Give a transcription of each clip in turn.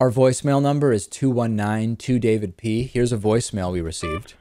Our voicemail number is 219 2 David P. Here's a voicemail we received.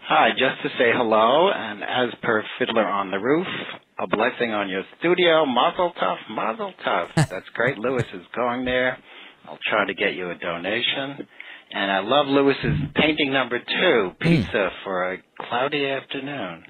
Hi, just to say hello, and as per Fiddler on the Roof, a blessing on your studio. Mazel tov, mazel tov. That's great. Louis is going there. I'll try to get you a donation. And I love Louis's painting number two, Pizza for a Cloudy Afternoon.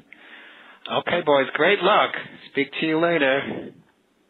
Okay, boys, great luck. Speak to you later.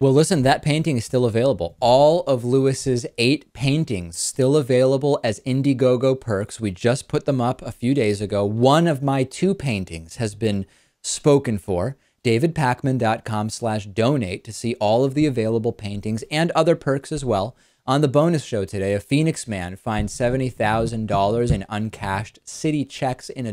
Well, listen, that painting is still available. All of Louis's eight paintings still available as Indiegogo perks. We just put them up a few days ago. One of my two paintings has been spoken for. DavidPakman.com slash donate to see all of the available paintings and other perks as well. On the bonus show today, a Phoenix man finds $70,000 in uncashed city checks in a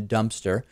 dumpster.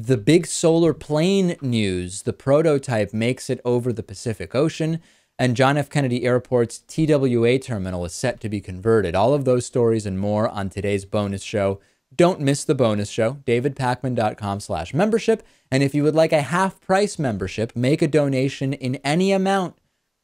The big solar plane news, the prototype makes it over the Pacific Ocean, and John F. Kennedy Airport's TWA terminal is set to be converted. All of those stories and more on today's bonus show. Don't miss the bonus show, davidpakman.com slash membership. And if you would like a half price membership, make a donation in any amount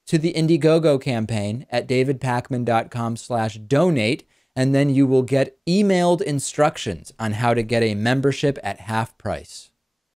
to the Indiegogo campaign at davidpakman.com slash donate. And then you will get emailed instructions on how to get a membership at half price.